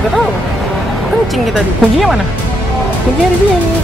Gak tahu. Kencing kita di. Kuncinya mana? Kuncinya di sini.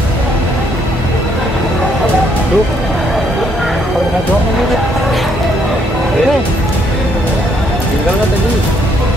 Duh. Kalau nggak doang ini. Nih. Tinggal nggak tadi?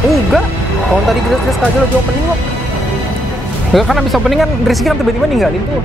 Enggak. Kalau tadi jelas-jelas kagak lagi opening kok. Enggak kan habis opening kan Rizky kan tiba-tiba ninggalin tuh.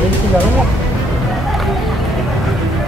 Ini tinggal kok.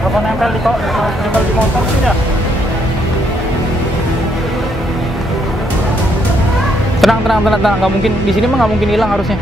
Apa nempel di kok? Nempel di motor sih ya? Tenang, tenang, tenang, tenang. Nggak mungkin di sini mah nggak mungkin hilang harusnya.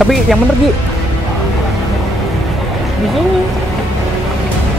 Tapi yang bener Gi, Di sini.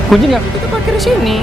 kunci nggak? Kita parkir di sini.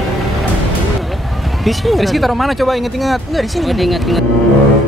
Di sini. Rizky taruh mana coba inget-inget. Enggak di sini. Nggak diingat-ingat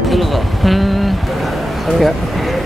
dulu kok. Hmm. Ya.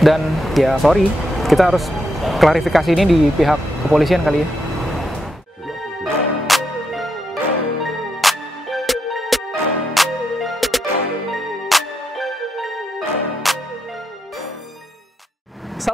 Dan ya sorry, kita harus klarifikasi ini di pihak kepolisian kali ya.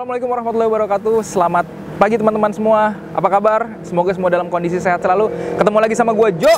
Assalamualaikum warahmatullahi wabarakatuh. Selamat pagi teman-teman semua. Apa kabar? Semoga semua dalam kondisi sehat selalu. Ketemu lagi sama gue Jo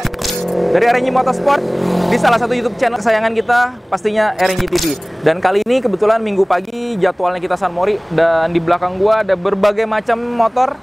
dari RNG Motorsport di salah satu YouTube channel kesayangan kita, pastinya RNG TV. Dan kali ini kebetulan minggu pagi jadwalnya kita San Mori dan di belakang gue ada berbagai macam motor.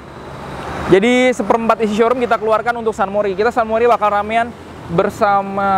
Jadi seperempat isi showroom kita keluarkan untuk San Mori. Kita San Mori bakal ramean bersama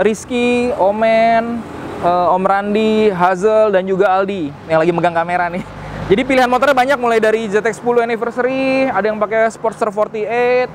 Rizky, Omen, eh, Om Randi, Hazel, dan juga Aldi yang lagi megang kamera nih. Jadi pilihan motornya banyak mulai dari ZX10 Anniversary, ada yang pakai Sportster 48,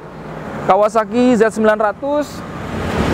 Kawasaki Z900.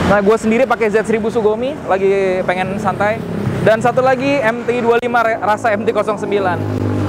Nah, gue sendiri pakai Z1000 Sugumi, lagi pengen santai. Dan satu lagi MT25 re- rasa MT09.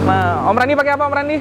Nah, Om Randi pakai apa Om Randi?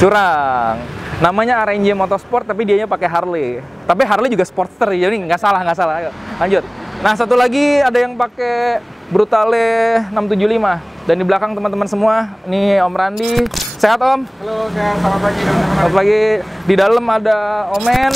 Curang. Namanya RNJ Motorsport tapi dianya pakai Harley. Tapi Harley juga Sportster jadi nggak salah nggak salah. Ayo, lanjut. Nah satu lagi ada yang pakai Brutale 675 dan di belakang teman-teman semua nih Om Randi. Sehat Om? Halo, saya selamat pagi teman-teman. Selamat pagi. Di dalam ada Omen,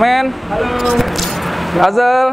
Men, Halo. Hazel,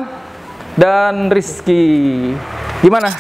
dan Rizky. Gimana?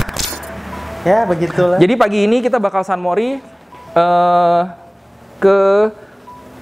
Ya begitulah. Jadi pagi ini kita bakal San Mori eh, ke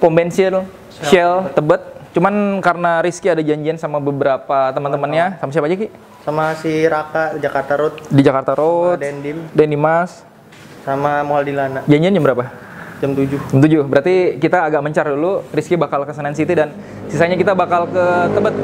pom bensin Shell Tebet. Cuman karena Rizky ada janjian sama beberapa teman-temannya, sama siapa aja Ki? sama si Raka Jakarta Road, Di Jakarta Road, Dendim, dan Dimas. sama Mualdilana Janjian jam berapa? jam 7. Jam 7. Berarti kita agak mencar dulu. Rizky bakal ke Senen City dan sisanya kita bakal ke Tebet.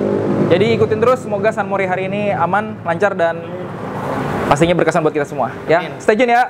Jadi ikutin terus. Semoga San Mori hari ini aman, lancar dan pastinya berkesan buat kita semua. Ya, stay tune ya.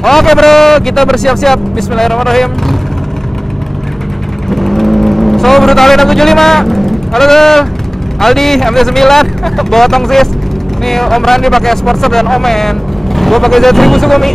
Oke bro, kita bersiap-siap. Bismillahirrahmanirrahim. So, Brutale 675. Halo, Gel. Aldi, MT9. Bawa tongsis. Nih, Om Randi pakai Sportster dan Omen. Gua pakai Z1000 Sugumi.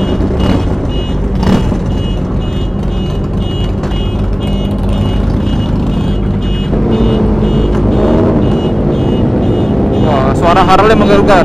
Wah, suara Harley menggerugar.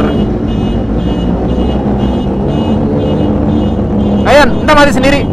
Ayan, entah mati sendiri.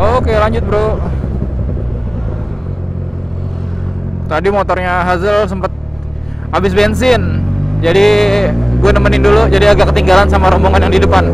Oke lanjut bro. Tadi motornya Hazel sempet habis bensin. Jadi gue nemenin dulu. Jadi agak ketinggalan sama rombongan yang di depan.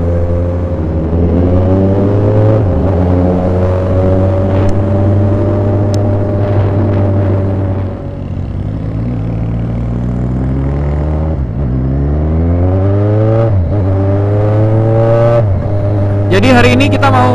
Jadi hari ini kita mau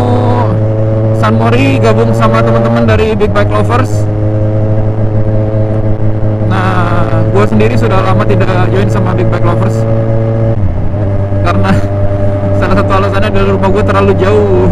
San Mori gabung sama teman-teman dari Big Bike Lovers. Nah, gue sendiri sudah lama tidak join sama Big Bike Lovers karena salah satu alasannya dari rumah gue terlalu jauh.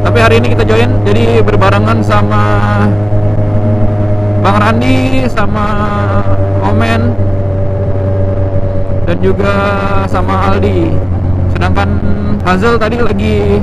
Tapi hari ini kita join, jadi berbarengan sama Bang Randi, sama Omen, dan juga sama Aldi. Sedangkan Hazel tadi lagi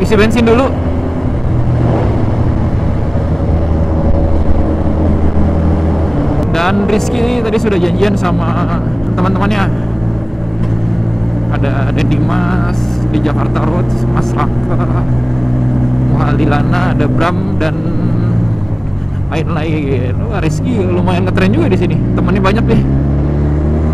isi bensin dulu. Dan Rizky tadi sudah janjian sama teman-temannya. Ada ada Dimas di Jakarta Road, Mas Raka, Alilana ada Bram dan lain-lain Rizky lumayan ngetren juga di sini temennya banyak deh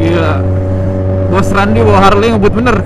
Gila Bos Randi bawa Harley ngebut bener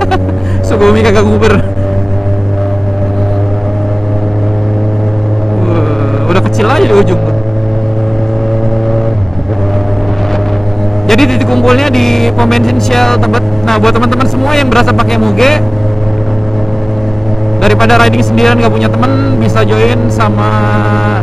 Sugumi kagak nguber Udah kecil aja di ujung Jadi titik kumpulnya di pom bensin Shell Tebet. Nah, buat teman-teman semua yang berasa pakai Muge daripada riding sendirian nggak punya temen bisa join sama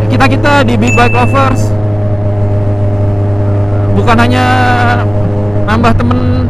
kita kita di Big Bike Lovers. Bukan hanya nambah temen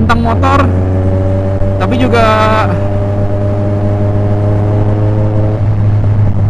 tentang motor, tapi juga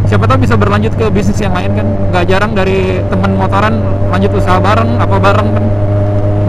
siapa tahu bisa berlanjut ke bisnis yang lain kan. Nggak jarang dari temen motoran lanjut usaha bareng, apa bareng kan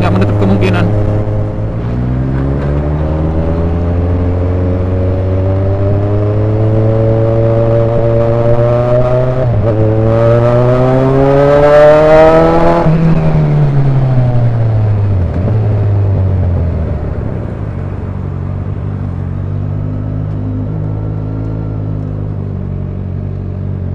nggak menutup kemungkinan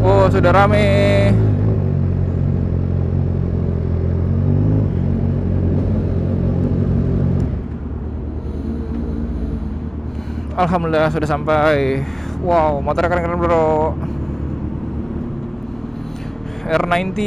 Oh, sudah rame. Alhamdulillah sudah sampai. Wow, motor keren-keren bro. R90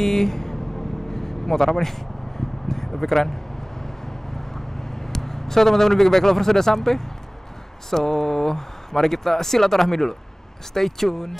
motor apa nih? Tapi keren. So teman-teman Big Bike Lover sudah sampai. So mari kita silaturahmi dulu. Stay tune.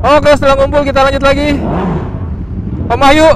Oke setelah ngumpul kita lanjut lagi. Om Ayu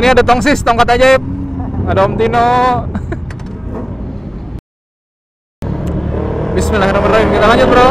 Ini ada tongsis, tongkat ajaib. Ada Om Tino. Bismillahirrahmanirrahim. Kita lanjut bro.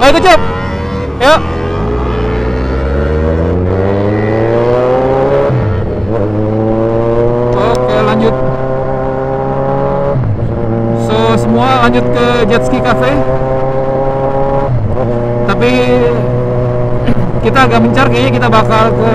Ayo kecap Yuk. Oke lanjut. So semua lanjut ke Jet Ski Cafe tapi kita agak mencar kayaknya kita bakal ke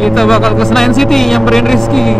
kita bakal ke Senayan City nyamperin Rizky.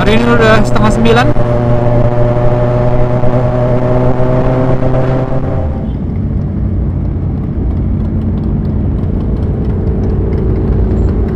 Hari ini udah setengah sembilan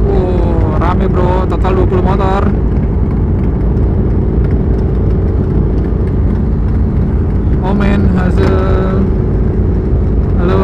Uh, rame bro total 20 motor Omen hasil halo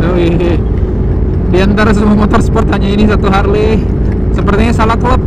Oh, iya. di antara semua motor sport hanya ini satu Harley. Sepertinya salah klub.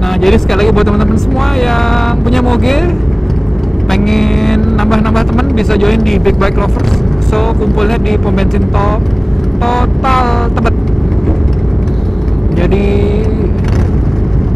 Nah jadi sekali lagi buat teman-teman semua yang punya moge pengen nambah-nambah teman bisa join di Big Bike Lovers. So kumpulnya di pom bensin to total tebet. Jadi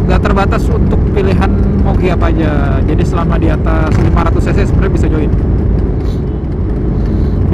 nggak terbatas untuk pilihan moge apa aja. Jadi selama di atas 500 cc sebenarnya bisa join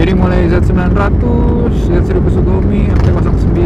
jadi mulai Z900, Z1000 Sugumi, MT-09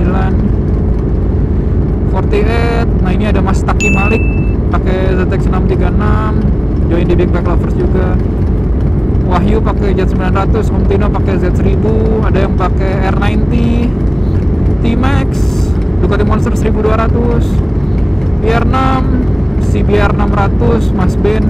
48 nah ini ada Mas Taki Malik pakai ZX 636 join di Big Bike Lovers juga. Wahyu pakai Z900 Om Tino pakai Z1000 ada yang pakai R90 T-Max Ducati Monster 1200 BR6 CBR 600 Mas Ben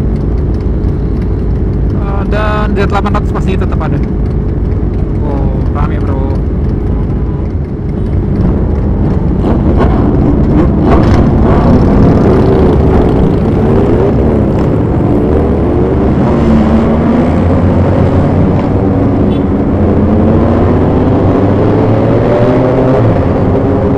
Eh, dan Z800 pasti tetap ada oh rame bro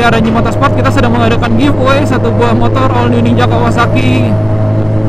dari Aranji Motorsport kita sedang mengadakan giveaway satu buah motor all new Ninja Kawasaki.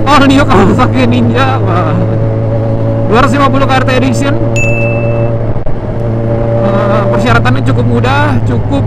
All new Kawasaki Ninja wah. 250 KRT Edition. Eh, persyaratannya cukup mudah cukup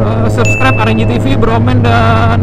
eh, subscribe RNG TV Bromen dan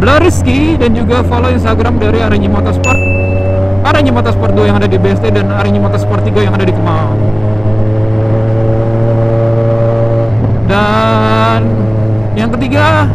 Bluriski dan juga follow Instagram dari RNG Motorsport. RNG Motorsport 2 yang ada di BST dan RNG Motorsport 3 yang ada di Kemang. Dan yang ketiga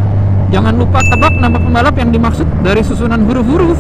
jangan lupa tebak nama pembalap yang dimaksud dari susunan huruf-huruf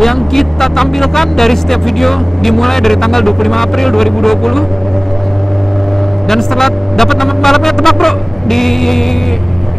yang kita tampilkan dari setiap video dimulai dari tanggal 25 April 2020 dan setelah dapat nama pembalapnya tebak bro di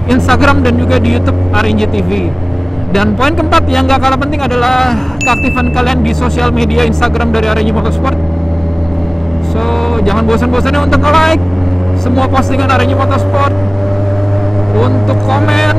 Instagram dan juga di YouTube RNG TV dan poin keempat yang gak kalah penting adalah keaktifan kalian di sosial media Instagram dari RNG Motorsport. So jangan bosan-bosannya untuk nge-like semua postingan RNG Motorsport untuk komen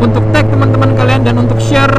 untuk tag teman-teman kalian dan untuk share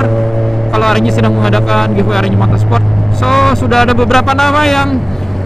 kalau RNG sedang mengadakan giveaway RNG Motorsport. So sudah ada beberapa nama yang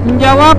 menjawab.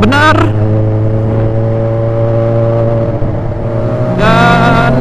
Benar. Dan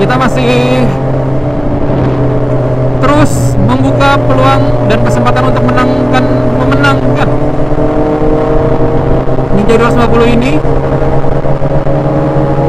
kita masih terus membuka peluang dan kesempatan untuk menangkan memenangkan Ninja 250 ini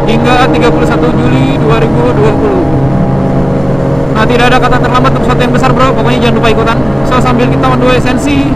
hingga 31 Juli 2020 nah tidak ada kata terlambat untuk sesuatu yang besar bro. Pokoknya jangan lupa ikutan. So sambil kita way esensi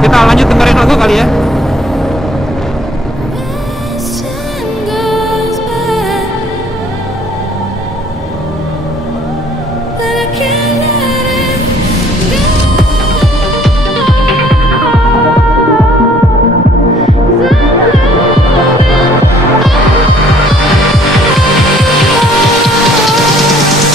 kita lanjut dengerin lagu kali ya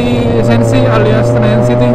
di Sensi alias Senayan City.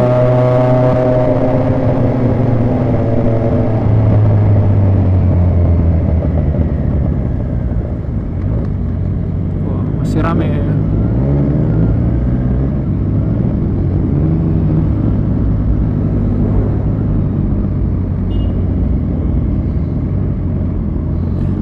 Wah, masih rame ya.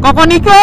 Koko Niko!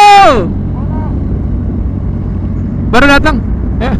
Baru datang. Ya.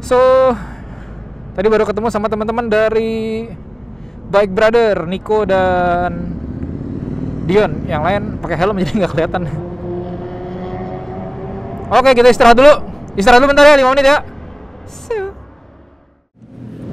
So, tadi baru ketemu sama teman-teman dari Bike Brother, Nico dan Dion. Yang lain pakai helm jadi nggak kelihatan. Oke, kita istirahat dulu. Istirahat dulu bentar ya, 5 menit ya.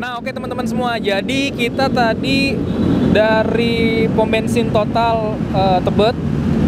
Nah, oke teman-teman semua. Jadi kita tadi dari pom bensin total eh, Tebet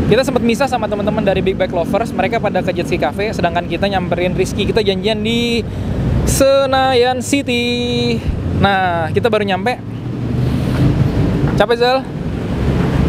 kita sempat misah sama teman-teman dari Big Bike Lovers. Mereka pada ke Jet Ski Cafe, sedangkan kita nyamperin Rizky. Kita janjian di Senayan City. Nah, kita baru nyampe. Capek Zal?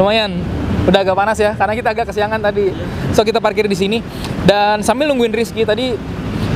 Lumayan. Udah agak panas ya, karena kita agak kesiangan tadi. So kita parkir di sini dan sambil nungguin Rizky tadi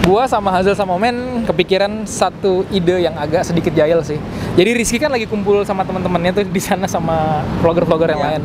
gua sama Hazel sama Omen kepikiran satu ide yang agak sedikit jahil sih. Jadi Rizky kan lagi kumpul sama teman-temannya tuh di sana sama vlogger-vlogger yang lain.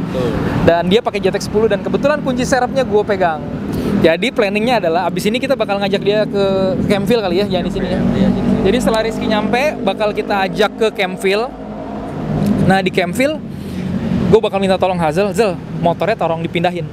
Dan dia pakai JTX 10 dan kebetulan kunci serepnya gue pegang. Jadi planningnya adalah abis ini kita bakal ngajak dia ke Campville kali ya, jangan di sini ya. Jadi setelah Rizky nyampe, bakal kita ajak ke Campville. Nah di Campville, gue bakal minta tolong Hazel, Zel, motornya tolong dipindahin.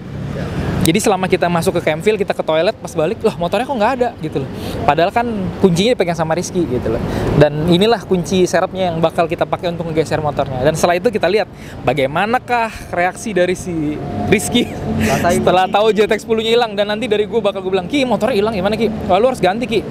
Jadi selama kita masuk ke Campville, kita ke toilet, pas balik, loh motornya kok nggak ada gitu loh. Padahal kan kuncinya dipegang sama Rizky gitu loh. Dan inilah kunci serepnya yang bakal kita pakai untuk ngegeser motornya. Dan setelah itu kita lihat bagaimanakah reaksi dari si Rizky setelah tahu JTX 10-nya hilang. Dan nanti dari gue bakal gue bilang, Ki motornya hilang gimana Ki? Wah, lu harus ganti Ki.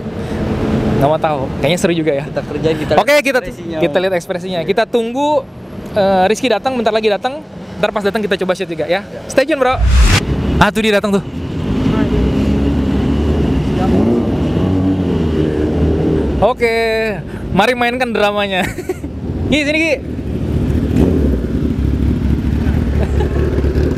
Nggak mau tahu, kayaknya seru juga ya. Kita kerjain kita. Oke kita kita lihat ekspresinya. Kita tunggu eh, Rizky datang, bentar lagi datang. Ntar pas datang kita coba shoot juga ya. Stay tune bro. Ah tuh dia datang tuh. Oke, mari mainkan dramanya. Ki sini Ki.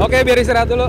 Oke, biar istirahat dulu.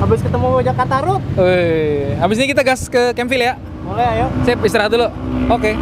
Habis ketemu Jakarta Road. Wih, habis ini kita gas ke Campville ya. Mulai ayo. Sip, istirahat dulu. Oke.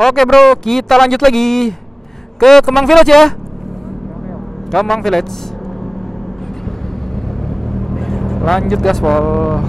Oke bro, kita lanjut lagi ke Kemang Village ya. Kemang Village. Lanjut gaspol.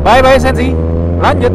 Bye bye Sensi. Lanjut.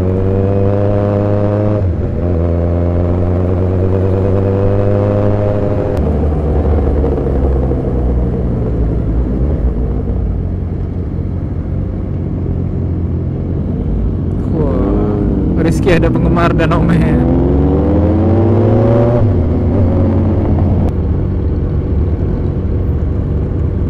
Rizky ada penggemar dan Omen.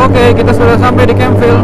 Oke, kita sudah sampai di Campville.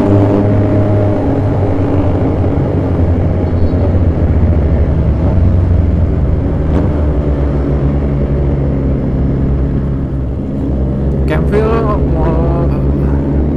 Campville mall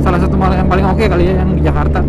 salah satu mall yang paling oke kali ya yang di Jakarta.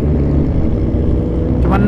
Cuman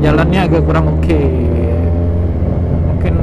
jalannya agak kurang oke. Mungkin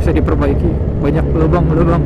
bisa diperbaiki. Banyak lubang-lubang.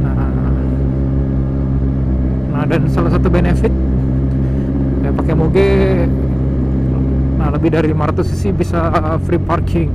Nah, nah dan salah satu benefit ya pakai moge nah lebih dari 500 cc bisa free parking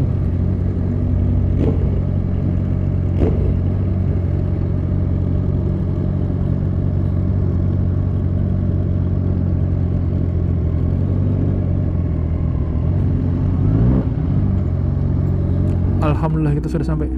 Alhamdulillah kita sudah sampai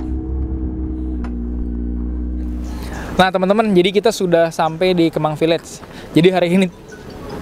Nah teman-teman, jadi kita sudah sampai di Kemang Village. Jadi hari ini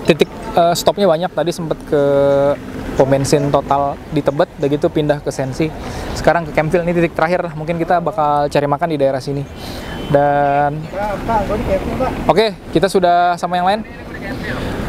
titik eh, stopnya banyak. Tadi sempat ke pom bensin total di Tebet, udah gitu pindah ke Sensi. Sekarang ke Campville ini titik terakhir. lah. Mungkin kita bakal cari makan di daerah sini. Dan oke, kita sudah sama yang lain.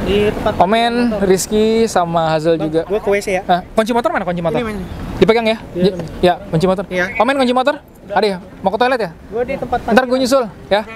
Di tempat Omen, Rizky, sama Hazel juga. Gue ke WC ya. Ah, kunci motor mana kunci motor? Ini. Dipegang ya? J- Ya, kunci motor. Iya. Omen kunci motor? Ada ya? Mau ke toilet ya? Gue di tempat Ntar gue nyusul ya.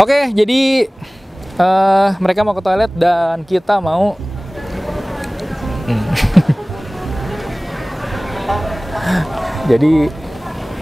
Oke, jadi eh, mereka mau ke toilet dan kita mau. Jadi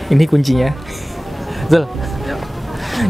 ini kuncinya. Zel.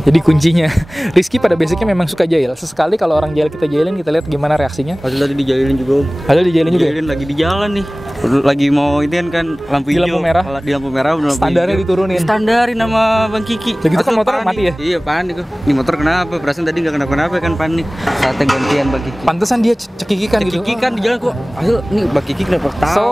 Jadi kuncinya Rizky pada basicnya memang suka jahil. Sesekali kalau orang jahil kita jahilin kita lihat gimana reaksinya. Padahal tadi dijalin juga. Om. Padahal dijailin juga. ya? Dijalin lagi di jalan nih. lagi mau ini kan lampu Di hijau. lampu merah? Di lampu merah udah lampu Standarnya hijau. diturunin. Standarin sama Bang Kiki. Begitu kan Langsung motor panik. mati ya? Iya panik. Ini motor kenapa? Perasaan tadi nggak kenapa-napa kan panik. Saatnya gantian Bang Kiki. Pantesan dia ce- cekikikan gitu. Kiki kan di jalan kok. Ayo nih Bang Kiki kenapa tawa? So,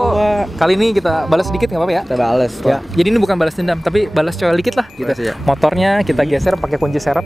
kali ini kita balas sedikit nggak apa-apa ya? kita balas. Ya, jadi ini bukan balas dendam, tapi balas coel dikit lah gitu. Ya. Motornya kita geser pakai kunci serep.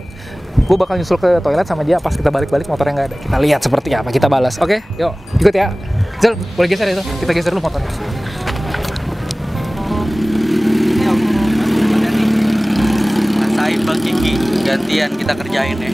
Gue bakal nyusul ke toilet sama dia pas kita balik-balik motornya nggak ada. Kita lihat seperti apa, kita balas. Oke, yuk ikut ya. Zel, boleh geser ya Zel? Kita geser dulu motornya. Rasain Bang Kiki. Gantian kita kerjain ya.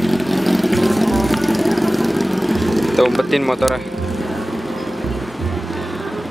kita umpetin motornya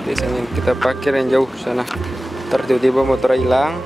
biasanya kita parkir yang jauh sana ntar tiba-tiba motornya hilang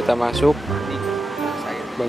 kita masuk.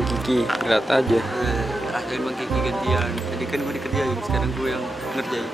Bang Kiki lihat aja Eh, Rasain Bang Kiki gantian. Tadi kan gue dikerjain, sekarang gue yang ngerjain.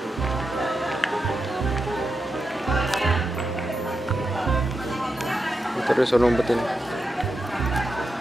motornya sono umpetin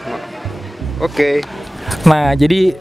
Ma- oke Nah, jadi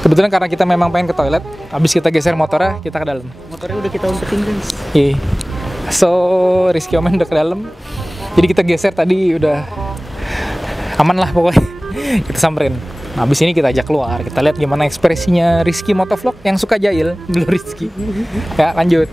kebetulan karena kita memang pengen ke toilet, habis kita geser motornya, kita ke dalam. Motornya udah kita umpetin guys. Iya. So, Rizky Omen udah ke dalam. Jadi kita geser tadi udah aman lah pokoknya. Kita samperin. Nah, Habis ini kita ajak keluar, kita lihat gimana ekspresinya Rizky Motovlog yang suka jahil, dulu Rizky. Ya, lanjut.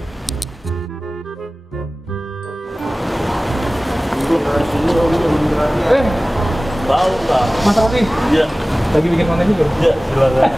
Eh, Tahu nggak? Mas Roti, Iya. lagi bikin konten juga? Iya, silakan.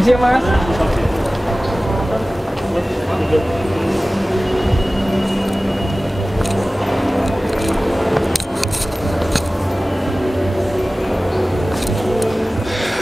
Ya, Mas.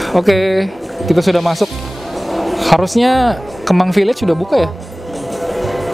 Oke, kita sudah masuk. Harusnya Kemang Village sudah buka ya?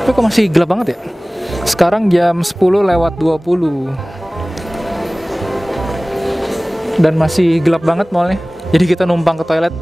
Tapi kok masih gelap banget ya? Sekarang jam 10 lewat 20. Dan masih gelap banget mallnya. Jadi kita numpang ke toilet.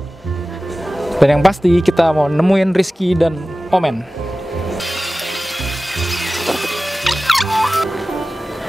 Dan yang pasti kita mau nemuin Rizky dan Omen.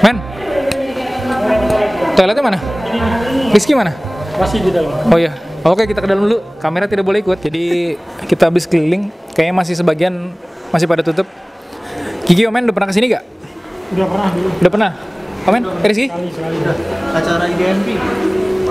Men, toiletnya mana? Rizky mana? Masih di dalam. Oh iya, oke kita ke dalam dulu. Kamera tidak boleh ikut. Jadi kita habis keliling. Kayaknya masih sebagian masih pada tutup. Kiki Omen udah pernah ke sini gak? Udah pernah dulu Udah pernah. Omen, eh, Rizky? sekali sekali. Acara IDMP.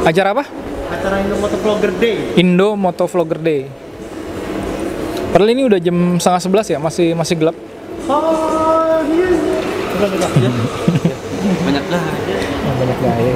Acara apa? Acara Indo Motovlogger Day. Indo Motovlogger Day. Padahal ini udah jam setengah sebelas ya, masih masih gelap. Oh, iya. Banyak lah. Oh, banyak gaya.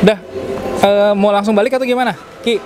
Udah, eh, mau langsung balik atau gimana? Ki,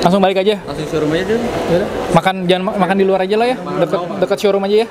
langsung. balik aja. Langsung showroom aja deh. Makan jangan ma- makan di luar aja lah ya, dekat dekat showroom aja ya.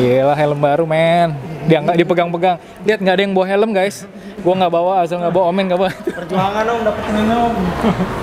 Iya lah helm baru men. Dia nggak dipegang-pegang. Lihat nggak ada yang bawa helm guys. Gua nggak bawa, asal nggak bawa omen nggak bawa. Perjuangan om, om.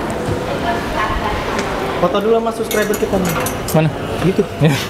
Foto dulu sama subscriber kita nih. Mana? Gitu.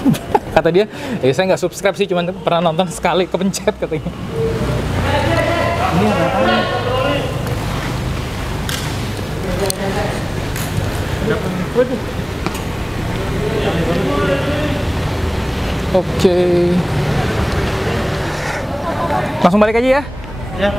Kata dia, eh saya nggak subscribe sih, cuma pernah nonton sekali kepencet katanya. Ini ada apa? Oke. Langsung balik aja ya. Ya.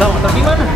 Tahu, tapi mana?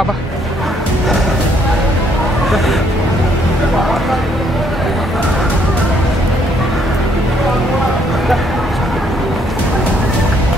Apa?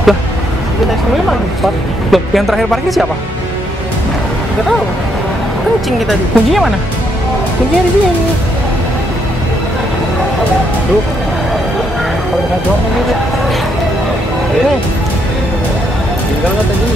Lah, loh, yang terakhir parkir siapa? Gak tahu. Kencing kita di. Kuncinya mana? Kuncinya di sini. Tuh. Kalau nggak doang. Eh. Tinggal nggak tadi?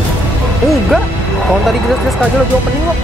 Enggak. Kalau tadi jelas-jelas aja lagi opening kok.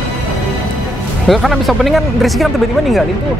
Enggak kan abis opening kan Rizky kan tiba-tiba ninggalin tuh.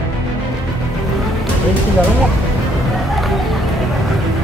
Ini tinggal nggak?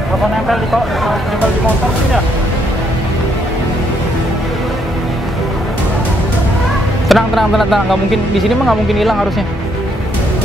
Apa nempel di kok nempel di motor sih ya? Tenang, tenang, tenang, tenang. Nggak mungkin di sini mah nggak mungkin hilang harusnya.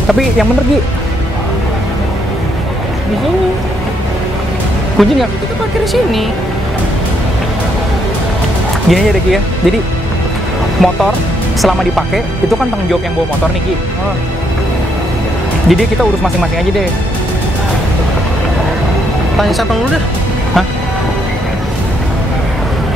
Tapi yang bener Gi, Di sini. kunci nggak? Kita parkir di sini. Gini aja deh Ki ya. Jadi motor selama dipakai itu kan tanggung jawab yang bawa motor nih Ki. Oh. Jadi kita urus masing-masing aja deh. Tanya siapa dulu dah? Hah?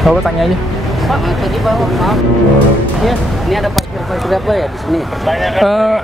Bapak tanya aja. Selamat pagi Pak, maaf. Iya. Ini ada parkir-parkir apa ya di sini? Eh,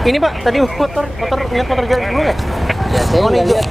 Ini Pak, tadi motor motor lihat motor jalan dulu nggak? Ya saya Oh, lihat.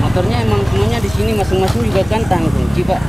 Motornya emang semuanya di sini masing-masing juga kantang kunci Pak.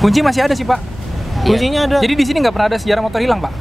kunci masih ada sih, Pak. Iya. Kuncinya ada. Jadi di sini nggak pernah ada sejarah motor hilang, Pak.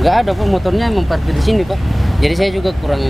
Nggak ada Pak, motornya emang parkir di sini Pak. Jadi saya juga kurang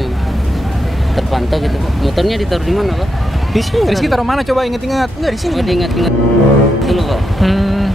terpantau gitu Pak. Motornya ditaruh di mana Pak? di sini. Rizky taruh mana coba inget-inget. Enggak di sini. Coba diingat-ingat dulu Pak. Hmm.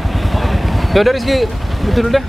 Ya udah Rizky, itu dulu dah.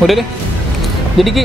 Udah deh. Jadi Ki,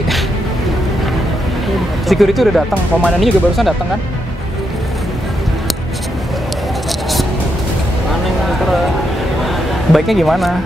security udah datang, komandannya juga barusan datang kan? Baiknya gimana?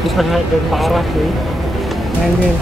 Bisa dan parah cuy. Anjir.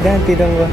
Ganti dong gua.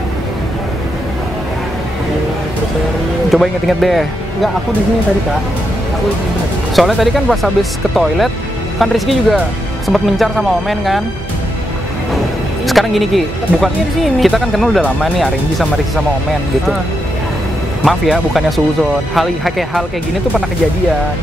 Coba inget-inget deh. Enggak, aku di sini tadi kak. Aku di sini. Soalnya tadi kan pas habis ke toilet, kan Rizky juga sempat mencar sama Omen kan? Sekarang gini Ki, bukan iya di sini. kita kan kenal udah lama nih Arenji sama Rizky sama Omen gitu. Ah. Maaf ya, bukannya suzon. Hal hal kayak hal kayak gini tuh pernah kejadian.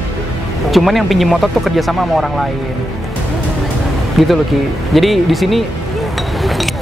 Cuman yang pinjam motor tuh kerjasama sama orang lain. Gitu loh Ki. Jadi di sini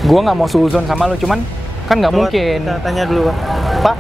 gua nggak mau suzon sama lu, cuman kan nggak mungkin. Kita tanya dulu, Pak. Pak,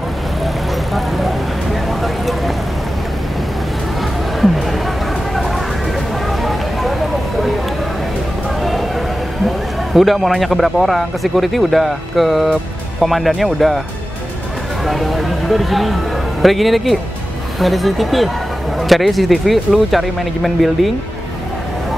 Udah mau nanya ke berapa orang, ke security udah, ke komandannya udah. ada ini juga di sini. Udah gini deh Ki, Nggak ada CCTV ya? Cari CCTV, lu cari manajemen building.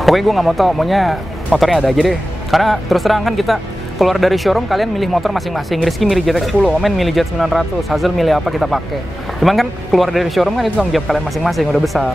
Pokoknya gue nggak mau tau, maunya motornya ada aja deh. Karena terus terang kan kita keluar dari showroom kalian milih motor masing-masing. Rizky milih ZX 10, Omen milih Jet 900, Hazel milih apa kita pakai. Cuman kan keluar dari showroom kan itu tanggung jawab kalian masing-masing, udah besar.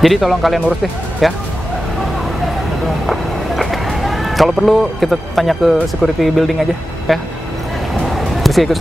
Jadi tolong kalian urus deh, ya. Kalau perlu kita tanya ke security building aja, ya. Bisa ikut.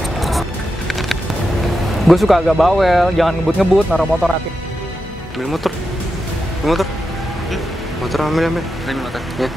Gue suka agak bawel, jangan ngebut-ngebut, naruh motor hati. Ambil motor. Ambil motor. Motor ambil ambil. Ambil motor. Ya.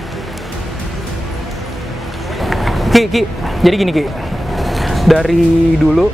Ki, Ki, jadi gini Ki, dari dulu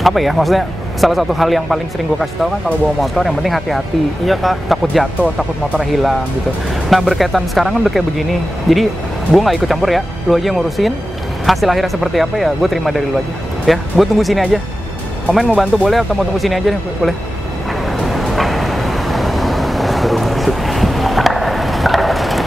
apa ya, maksudnya salah satu hal yang paling sering gue kasih tahu kan kalau bawa motor yang penting hati-hati, Iya kak. takut jatuh, takut motornya hilang gitu. Nah berkaitan sekarang kan udah kayak begini, jadi gue nggak ikut campur ya, lu aja yang ngurusin. Hasil akhirnya seperti apa ya, gue terima dari lu aja. Ya, gue tunggu sini aja. Komen mau bantu boleh atau mau tunggu sini aja deh, boleh.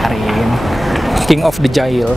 Arin, King of the Jail.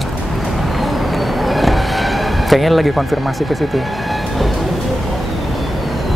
Kayaknya lagi konfirmasi ke situ.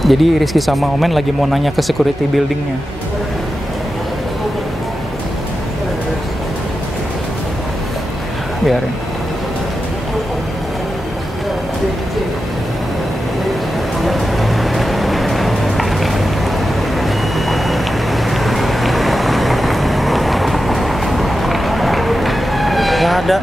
Jadi Rizky sama Omen lagi mau nanya ke security buildingnya. Biarin. Ada.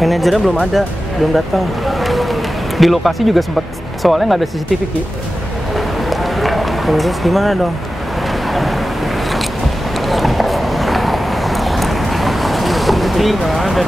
Manajernya belum ada, belum datang. Di lokasi juga sempat soalnya nggak ada CCTV Ki. Terus gimana dong? Nggak ada.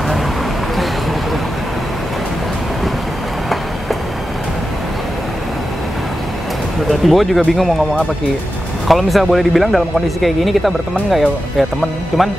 Gue juga bingung mau ngomong apa Ki. Kalau misalnya boleh dibilang dalam kondisi kayak gini kita berteman nggak ya? Ya temen. Cuman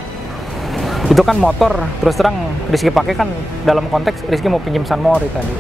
itu kan motor terus terang Rizky pakai kan dalam konteks Rizky mau pinjam San Mori tadi.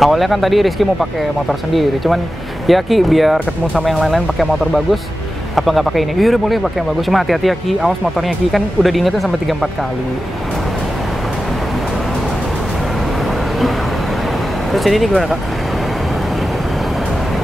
Awalnya kan tadi Rizky mau pakai motor sendiri. Cuman ya Ki biar ketemu sama yang lain-lain pakai motor bagus apa nggak pakai ini? Iya udah boleh pakai yang bagus. Cuma hati-hati ya Ki, awas motornya Ki kan udah diingetin sampai 3 4 kali. Terus jadi ini gimana kak?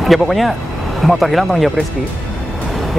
Ya pokoknya motor hilang tanggung jawab Rizky.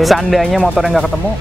Seandainya motor yang nggak ketemu,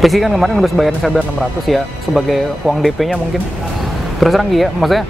Rizky kan kemarin habis bayarin saya bayar 600 ya sebagai uang DP-nya mungkin. Terus terang ya, maksudnya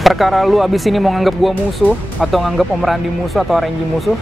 perkara lu abis ini mau nganggap gua musuh atau nganggap Om Randi musuh atau RNG musuh,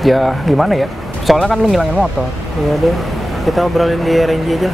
ya gimana ya? Soalnya kan lu ngilangin motor. Iya deh. Kita obrolin di RNG aja.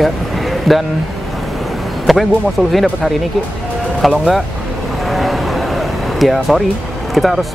Ya. Dan pokoknya gua mau solusinya dapat hari ini Ki. Kalau enggak, ya sorry, kita harus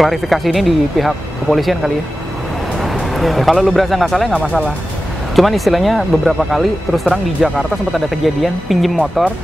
klarifikasi ini di pihak kepolisian kali ya. Ya, kalau lu berasa nggak salah ya nggak masalah. Cuman istilahnya beberapa kali terus terang di Jakarta sempat ada kejadian pinjem motor,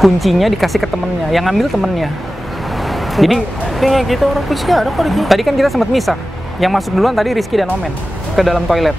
kuncinya dikasih ke temennya, yang ngambil temennya. Jadi Kayaknya gitu orang polisi ada kok tadi kan kita sempat misah. Yang masuk duluan tadi Rizky dan Omen ke dalam toilet.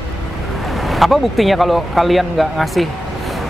Apa buktinya kalau kalian nggak ngasih?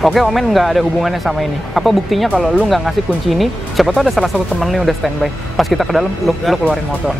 Oke, Omen nggak ada hubungannya sama ini. Apa buktinya kalau lu nggak ngasih kunci ini? Siapa tahu ada salah satu temen lu yang udah standby. Pas kita ke dalam, lu, lu keluarin motor.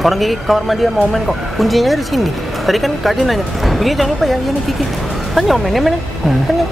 Orang Kiki kamar mandi sama Omen kok. Kuncinya di sini. Tadi kan Kak Adi nanya, "Kuncinya jangan lupa ya." Iya nih Kiki. Tanya Omen, ya men. Hmm. Tanya.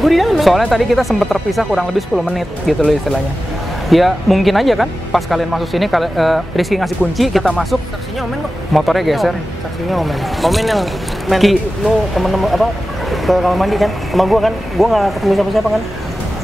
Gue di dalam ya. Soalnya tadi kita sempat terpisah kurang lebih 10 menit gitu loh istilahnya. Ya mungkin aja kan pas kalian masuk sini kali, eh, Rizky ngasih kunci, kita masuk, Saksinya Omen kok. motornya geser. Saksinya Omen. Omen yang men Ki. lu temen-temen apa ke kamar mandi kan sama gua kan gua nggak ketemu siapa-siapa kan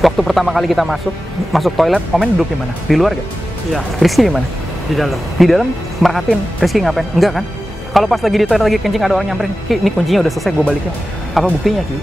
Waktu pertama kali kita masuk, masuk toilet, Omen duduk di mana? Di luar gak? iya Rizky di mana? di dalam Di dalam merhatiin Rizky ngapain? Enggak kan? Kalau pas lagi di toilet lagi kencing ada orang nyamperin, Ki, ini kuncinya udah selesai, gue balikin. Apa buktinya, Ki?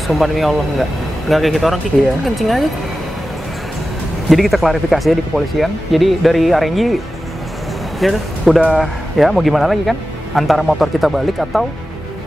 sumpah demi Allah enggak enggak kayak gitu orang Kiki Iya. kan kencing aja Jadi kita klarifikasi ya di kepolisian. Jadi dari RNG ya udah udah ya mau gimana lagi kan? Antara motor kita balik atau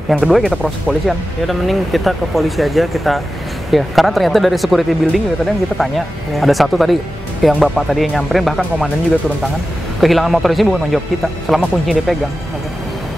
yang kedua kita proses kepolisian. ya udah mending kita ke polisi aja kita Ya, karena ternyata dari security building juga tadi yang kita tanya, Iya. ada satu tadi yang bapak tadi yang nyamperin bahkan komandan juga turun tangan. Kehilangan motor di sini bukan tanggung jawab kita, selama kuncinya dipegang.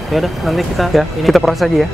ya udah nanti kita Ya, ini kita proses aja ya.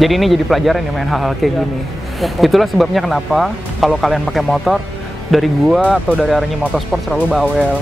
Jadi ini jadi pelajaran ya main hal-hal kayak gini. Itulah sebabnya kenapa kalau kalian pakai motor dari gua atau dari Aranyi Motorsport selalu bawel.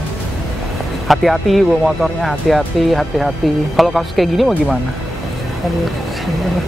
Hati-hati bawa motornya, hati-hati, hati-hati. Kalau kasus kayak gini mau gimana?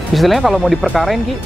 Istilahnya kalau mau diperkarain Ki,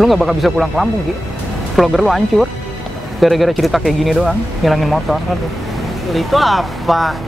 lu nggak bakal bisa pulang ke Lampung Ki. Vlogger lu hancur gara-gara cerita kayak gini doang, ngilangin motor. Aduh. itu apa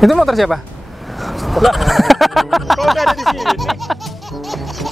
Itu motor siapa? kok udah ada di sini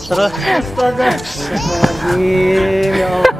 terus? Astaga. Astagfirullahaladzim, ya Allah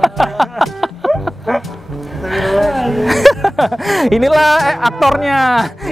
Inilah eh, aktornya.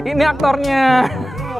Ini aktornya.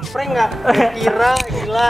ngeprank nggak? Kira gila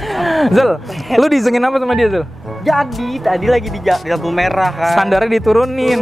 Zel, lu diizinin apa sama dia Zel? Jadi tadi lagi di, lampu merah kan. Standarnya diturunin.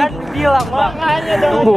kan bilang makanya dong Bu.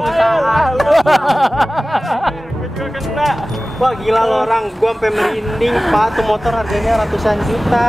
gue juga kena wah gila lo orang gue sampai merinding pak tuh motor harganya ratusan juta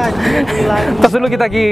gila Terus dulu kita Ki.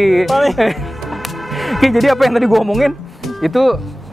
Ki, jadi apa yang tadi gua omongin itu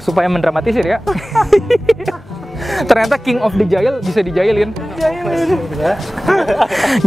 supaya mendramatisir ya. Ternyata King of the Jail bisa dijailin.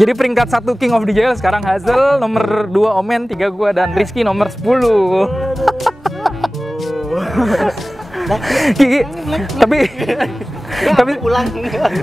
Jadi peringkat satu King of the Jail sekarang Hazel, nomor 2 Omen, 3 gua dan Rizky nomor 10. Ki, Ki, tapi tapi pulang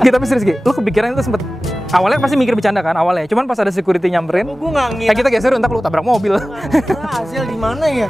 Ki, tapi serius Ki, lu kepikiran itu sempet awalnya pasti mikir bercanda kan awalnya, cuman pas ada security nyamperin, gue nggak ngira kayak kita geser entar lu tabrak mobil. hasil di mana ya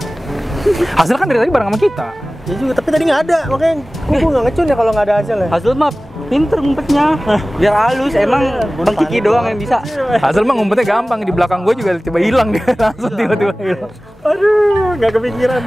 Hasil kan dari tadi bareng sama kita. Ya juga tapi tadi nggak ada. Makanya gue gue nggak ngecun ya kalau nggak ada hasil ya Hasil mah pinter ngumpetnya. Biar halus emang Bang Kiki doang yang bisa. Hasil mah ngumpetnya gampang di belakang gue juga tiba hilang dia. Langsung tiba-tiba hilang. aduh nggak kepikiran.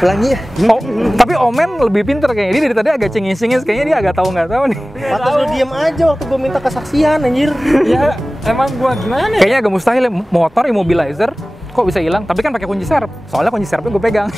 Pelangi ya? Oh, tapi Omen lebih pinter kayaknya. Dia dari tadi agak cengis-cengis, kayaknya dia agak tahu nggak tahu. Nih. Pantas lu diem aja waktu gue minta kesaksian anjir. Ya emang gua gimana ya? Kayaknya agak mustahil ya motor immobilizer kok bisa hilang? Tapi kan pakai kunci serep. Soalnya kunci serepnya gue pegang.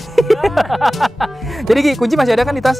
Jadi Ki, kunci masih ada kan di tas?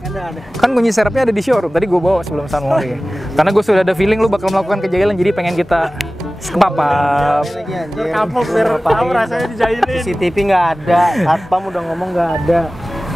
Ada ada. Kan kunci serepnya ada di showroom. Tadi gue bawa sebelum San Mori karena gue sudah ada feeling lu bakal melakukan kejailan jadi pengen kita kepapap. Anjir. Kapok biar tahu rasanya dijailin CCTV nggak ada. Satpam udah ngomong nggak ada.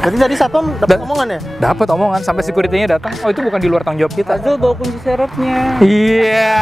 Berarti tadi satpam dapat Da- omongan ya? Dapat omongan sampai security-nya datang. Oh itu bukan di luar tanggung jawab kita. Hasil bawa kunci serepnya. Iya.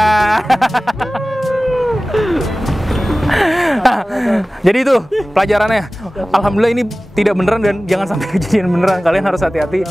Jadi itu pelajarannya. Alhamdulillah ini tidak beneran dan jangan sampai kejadian beneran. Kalian harus hati-hati.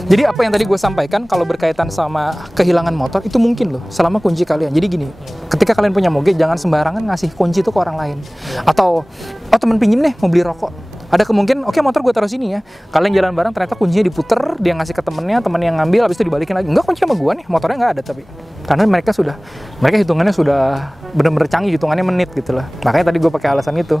Jadi apa yang tadi gue sampaikan kalau berkaitan sama kehilangan motor itu mungkin loh selama kunci kalian. Jadi gini, ketika kalian punya moge jangan sembarangan ngasih kunci itu ke orang lain. Atau oh temen pinjem deh mau beli rokok. Ada kemungkinan, oke motor gue taruh sini ya. Kalian jalan bareng ternyata kuncinya diputer, dia ngasih ke temennya, temennya yang ngambil, habis itu dibalikin lagi. Enggak kunci sama gue nih, motornya nggak ada tapi. Karena mereka sudah, mereka hitungannya sudah bener-bener canggih, hitungannya menit gitu loh. Makanya tadi gue pakai alasan itu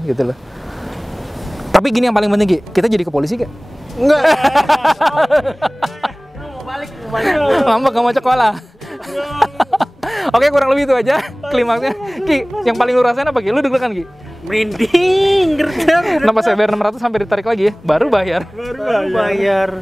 gitu loh. Tapi gini yang paling penting Ki, kita jadi ke polisi gak? enggak Ngambek gak mau sekolah. Oke kurang lebih itu aja klimaksnya. Ki, yang paling lu rasain apa Ki? Lu deg-degan Ki? Merinding, gercep. Saya bayar 600 sampai ditarik lagi ya? Baru bayar. Baru bayar.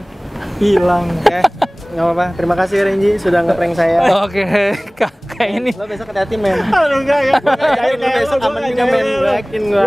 Hilang. Eh, nggak apa-apa. Terima kasih Renji sudah ngeprank saya. Oke, Kak, kayak ini. Lo besok hati-hati men. Aduh enggak ya. Lo besok aman juga men. Gue yakin gua.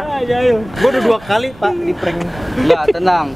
Gue udah dua kali pak di prank. Ya tenang.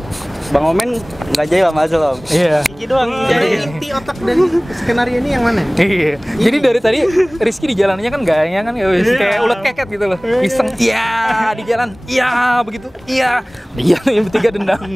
Bang Omen nggak jahil sama Azul om. Iya. Kiki doang. Jadi inti otak dari skenario ini yang mana? Iya. Jadi dari tadi Rizky di jalannya kan gayanya kan ya wis, kayak ulet keket gitu loh. Iseng, iya di jalan, iya begitu, iya, iya yang bertiga dendam.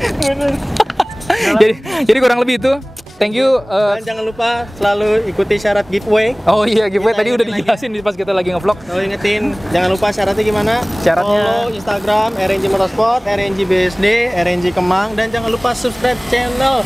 jadi jadi kurang lebih itu. Thank you. uh, Dan jangan lupa selalu ikuti syarat giveaway. oh iya, giveaway Kita tadi udah dijelasin di pas kita lagi ngevlog. Selalu ingetin, jangan lupa syaratnya gimana? Syaratnya- Follow Instagram RNG Motorsport, RNG BSD, RNG Kemang, dan jangan lupa subscribe channel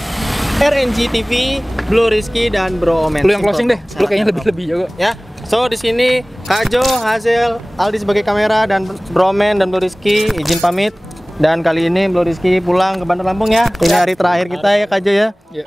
RNG TV, Blue Rizky dan Bro Omen. Lu yang closing deh. Lu kayaknya lebih lebih jago. Ya, so di sini Kajo, Hazel, Aldi sebagai kamera dan Bromen dan Blue Rizky izin pamit. Dan kali ini Blue Rizky pulang ke Bandar Lampung ya. Ini hari terakhir kita ya Kajo ya. Iya.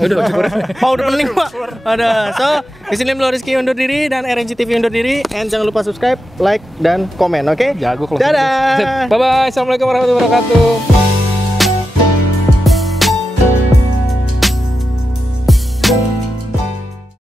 Udah syukur. Mau udah pening pak. Ada. So di sini Blue Rizky undur diri dan RNG TV undur diri. And jangan lupa subscribe, like dan komen. Oke? Jago closing. Dadah. Bye bye. Assalamualaikum warahmatullahi wabarakatuh.